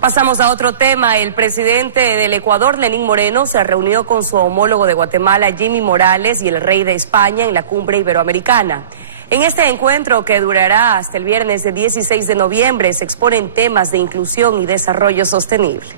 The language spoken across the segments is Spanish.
Pasamos a otro tema. El presidente del Ecuador, Lenín Moreno, se reunió con su homólogo de Guatemala, Jimmy Morales, y el rey de España en la cumbre iberoamericana. En este encuentro, que durará hasta el viernes 16 de noviembre, se exponen temas de inclusión y desarrollo sostenible.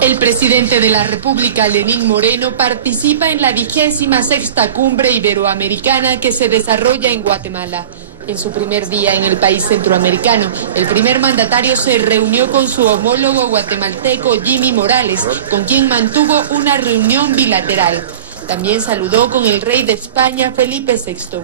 El presidente de la República, Lenín Moreno, participa en la vigésima sexta cumbre iberoamericana que se desarrolla en Guatemala. En su primer día en el país centroamericano, el primer mandatario se reunió con su homólogo guatemalteco Jimmy Morales, con quien mantuvo una reunión bilateral. También saludó con el rey de España, Felipe VI.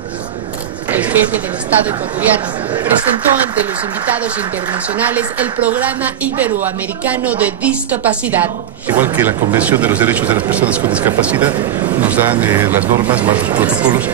El jefe del Estado ecuatoriano presentó ante los invitados internacionales el programa iberoamericano de discapacidad. Igual que la Convención de los Derechos de las Personas con Discapacidad, nos dan eh, las normas más los protocolos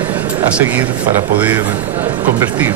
a seguir para poder convertir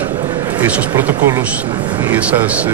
esos protocolos y esas eh,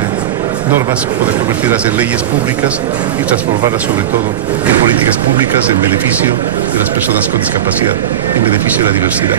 normas, poder convertirlas en leyes públicas y transformarlas sobre todo en políticas públicas en beneficio de las personas con discapacidad, en beneficio de la diversidad.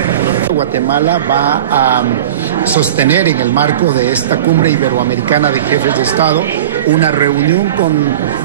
Guatemala va a sostener en el marco de esta cumbre iberoamericana de jefes de Estado una reunión con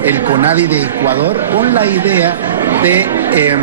el CONADI de Ecuador con la idea de em,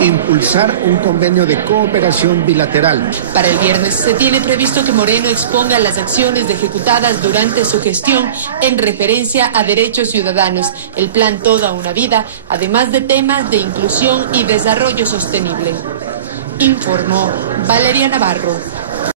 impulsar un convenio de cooperación bilateral. Para el viernes se tiene previsto que Moreno exponga las acciones ejecutadas durante su gestión en referencia a derechos ciudadanos, el plan Toda una Vida, además de temas de inclusión y desarrollo sostenible. Informó Valeria Navarro.